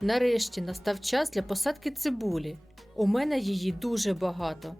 Нарешті настав час для посадки цибулі. У мене її дуже багато.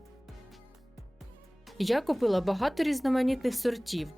Я купила багато різноманітних сортів,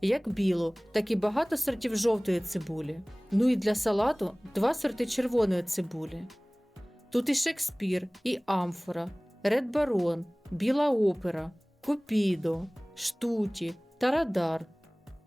як білу, так і багато сортів жовтої цибулі. Ну і для салату два сорти червоної цибулі. Тут і Шекспір, і Амфора, Ред Барон, Біла Опера, Купідо, Штуті та Радар.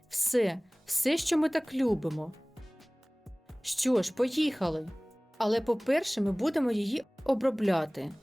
Все, все, що ми так любимо. Що ж, поїхали. Але по-перше, ми будемо її обробляти.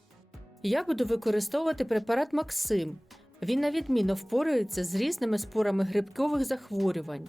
Я буду використовувати препарат Максим. Він на відмінно впорається з різними спорами грибкових захворювань.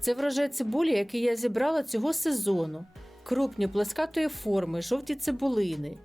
Це врожай цибулі, який я зібрала цього сезону. Крупні плескатої форми, жовті цибулини.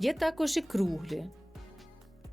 Є також і круглі.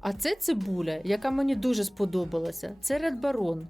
А це цибуля, яка мені дуже сподобалася, це Baron.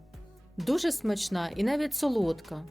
Дуже смачна і навіть солодка.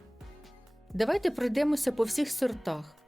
Давайте пройдемося по всіх сортах.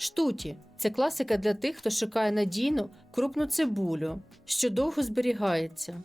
Штуті це класика для тих, хто шукає надійну крупну цибулю, що довго зберігається.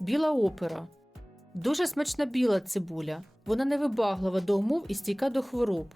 Біла опера. Дуже смачна біла цибуля. Вона невибаглива до умов і стійка до хвороб.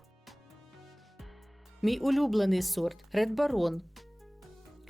Мій улюблений сорт Red Baron.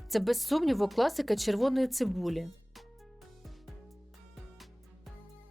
Це без сумніву класика червоної цибулі.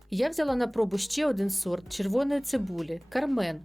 Я взяла на пробу ще один сорт червоної цибулі Кармен.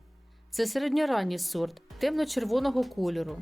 Це середньоранній сорт темно-червоного кольору.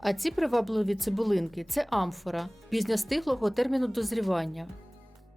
А ці привабливі цибулинки це амфора пізньостиглого терміну дозрівання.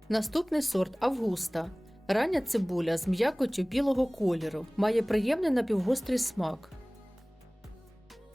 Наступний сорт Августа. Рання цибуля з м'якотю білого кольору. Має приємний напівгострий смак.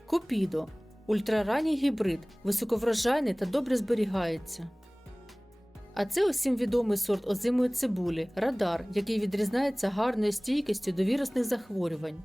Купідо. Ультраранній гібрид, високоврожайний та добре зберігається. А це усім відомий сорт озимої цибулі радар, який відрізняється гарною стійкістю до вірусних захворювань.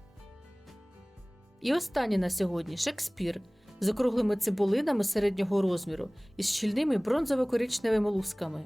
І останній на сьогодні Шекспір з округлими цибулинами середнього розміру і щільними бронзово-коричневими лусками.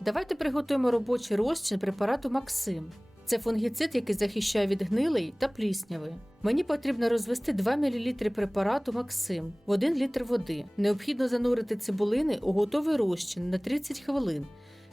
Давайте приготуємо робочий розчин препарату Максим. Це фунгіцид, який захищає від гнилей та плісняви. Мені потрібно розвести 2 мл препарату Максим в 1 літр води. Необхідно занурити цибулини у готовий розчин на 30 хвилин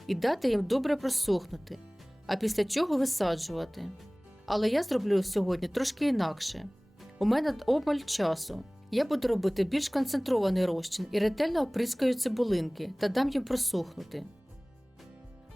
і дати їм добре просохнути, а після чого висаджувати. Але я зроблю сьогодні трошки інакше. У мене обмаль часу. Я буду робити більш концентрований розчин і ретельно оприскаю цибулинки та дам їм просохнути.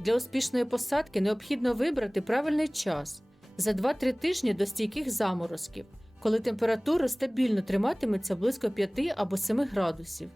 Для успішної посадки необхідно вибрати правильний час за 2-3 тижні до стійких заморозків, коли температура стабільно триматиметься близько 5 або 7 градусів.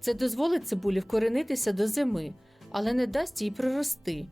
Це дозволить цибулі вкоренитися до зими, але не дасть їй прорости.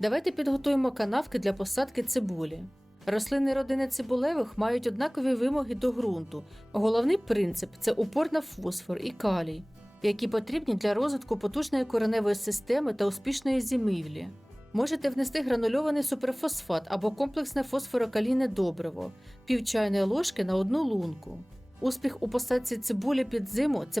Давайте підготуємо канавки для посадки цибулі. Рослини родини цибулевих мають однакові вимоги до ґрунту. Головний принцип це упор на фосфор і калій, які потрібні для розвитку потужної кореневої системи та успішної зимівлі. Можете внести гранульований суперфосфат або комплексне фосфорокалійне добриво, пів чайної ложки на одну лунку. Успіх у посадці цибулі під зиму це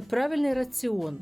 правильний раціон.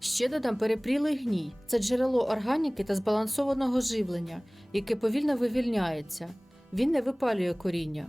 Ще додам перепрілий гній це джерело органіки та збалансованого живлення, яке повільно вивільняється. Він не випалює коріння.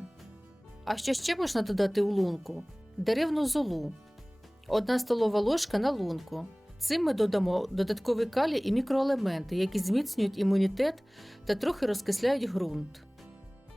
А що ще можна додати у лунку? Деревну золу. Одна столова ложка на лунку. Цим ми додамо додатковий калій і мікроелементи, які зміцнюють імунітет та трохи розкисляють ґрунт.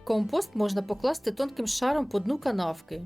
Компост можна покласти тонким шаром по дну канавки.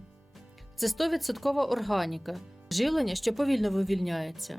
Це 100% органіка, живлення, що повільно вивільняється.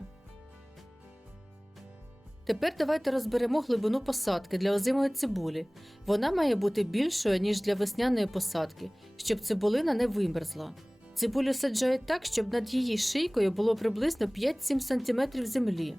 Тепер давайте розберемо глибину посадки для озимої цибулі. Вона має бути більшою, ніж для весняної посадки, щоб цибулина не вимерзла. Цибулю саджають так, щоб над її шийкою було приблизно 5-7 см землі.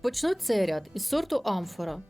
Почну цей ряд із сорту амфора.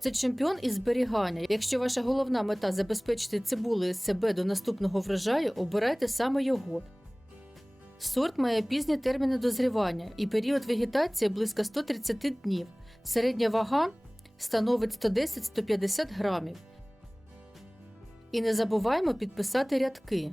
Це чемпіон із зберігання. Якщо ваша головна мета забезпечити цибулею себе до наступного врожаю, обирайте саме його. Сорт має пізні терміни дозрівання і період вегетації близько 130 днів. Середня вага становить 110-150 грамів. І не забуваємо підписати рядки.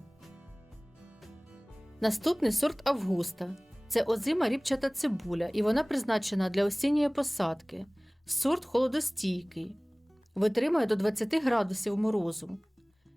Наступний сорт Августа. Це озима ріпчата цибуля, і вона призначена для осінньої посадки. Сорт холодостійкий. Витримує до 20 градусів морозу.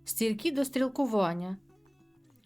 Стійкий до стрілкування.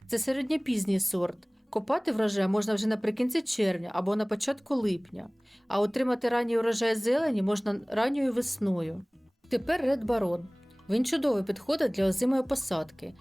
Це середньопізній сорт. Копати врожай можна вже наприкінці червня або на початку липня, а отримати ранній урожай зелені можна ранньою весною. Тепер Red Baron. Він чудово підходить для озимої посадки.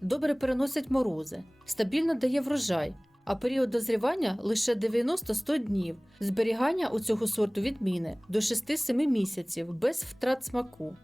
Добре переносить морози, стабільно дає врожай, а період дозрівання лише 90-100 днів. Зберігання у цього сорту відміни до 6-7 місяців без втрат смаку.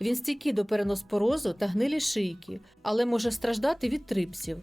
Він стійкий до переноспорозу та гнилі шийки, але може страждати від трипсів.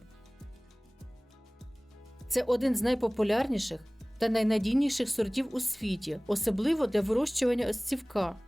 Це один з найпопулярніших та найнадійніших сортів у світі, особливо для вирощування осцівка.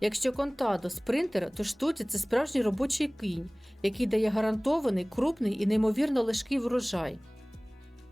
Якщо контадо спринтер, то штуті це справжній робочий кінь, який дає гарантований, крупний і неймовірно легкий врожай.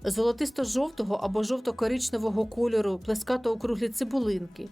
Золотисто-жовтого або жовто-коричневого кольору плескато-округлі цибулинки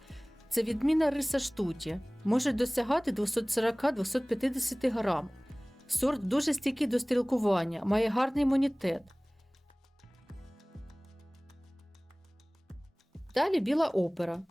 це відмінна риса штуті, можуть досягати 240-250 грам. Сорт дуже стійкий до стрілкування, має гарний імунітет. Далі біла опера.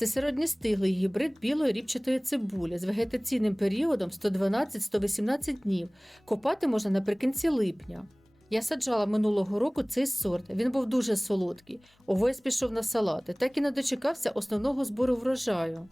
Це середньостиглий гібрид білої ріпчатої цибулі з вегетаційним періодом 112-118 днів. Копати можна наприкінці липня. Я саджала минулого року цей сорт. Він був дуже солодкий. Овець пішов на салати, так і не дочекався основного збору врожаю.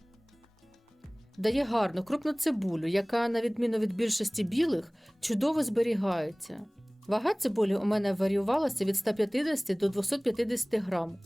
Дає гарну крупну цибулю, яка, на відміну від більшості білих, чудово зберігається. Вага цибулі у мене варіювалася від 150 до 250 грам.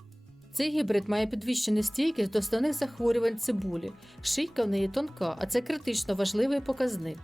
Цей гібрид має підвищену стійкість до основних захворювань цибулі. Шийка в неї тонка, а це критично важливий показник.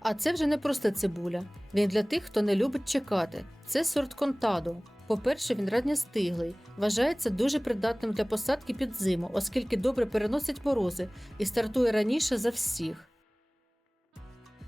А це вже не просто цибуля. Він для тих, хто не любить чекати. Це сорт контадо. По-перше, він ранньостиглий, вважається дуже придатним для посадки під зиму, оскільки добре переносить морози і стартує раніше за всіх.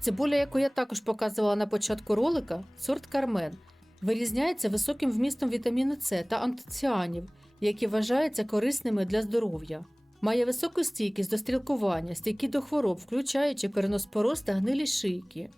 Цибуля, яку я також показувала на початку ролика, сорт Кармен, вирізняється високим вмістом вітаміну С та антоціанів, які вважаються корисними для здоров'я. Має високу стійкість до стрілкування, стійкі до хвороб, включаючи переноспороз та гнилі шийки.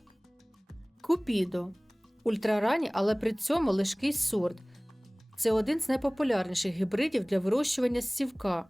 Купідо ультраранній, але при цьому легкий сорт. Це один з найпопулярніших гібридів для вирощування сівка.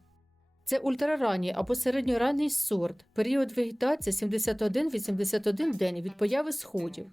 Це ультраранній або середньоранній сорт, період вегетації 71-81 день від появи сходів.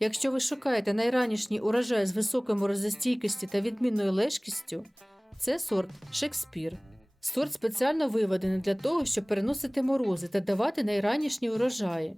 Якщо ви шукаєте найранішній урожай з високою морозостійкістю та відмінною лежкістю, це сорт Шекспір. Сорт спеціально виведений для того, щоб переносити морози та давати найранішні урожаї.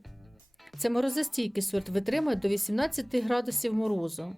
Це морозостійкий сорт витримує до 18 градусів морозу.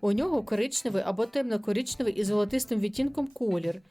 У нього коричневий або темно-коричневий із золотистим відтінком колір.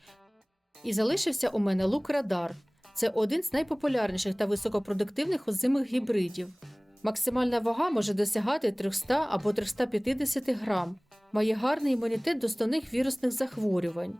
І залишився у мене лук радар. Це один з найпопулярніших та високопродуктивних озимих гібридів. Максимальна вага може досягати 300 або 350 грам. Має гарний імунітет до основних вірусних захворювань.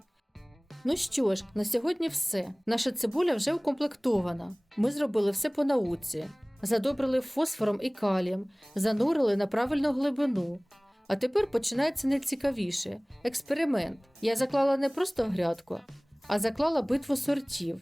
Ну що ж, на сьогодні все. Наша цибуля вже укомплектована. Ми зробили все по науці. Задобрили фосфором і калієм, занурили на правильну глибину. А тепер починається найцікавіше експеримент. Я заклала не просто грядку, а заклала битву сортів.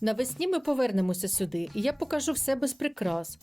Навесні ми повернемося сюди, і я покажу все без прикрас.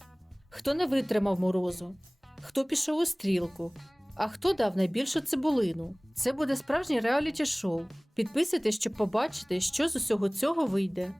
Хто не витримав морозу, хто пішов у стрілку, а хто дав найбільшу цибулину. Це буде справжнє реаліті шоу. Підписуйтесь, щоб побачити, що з усього цього вийде.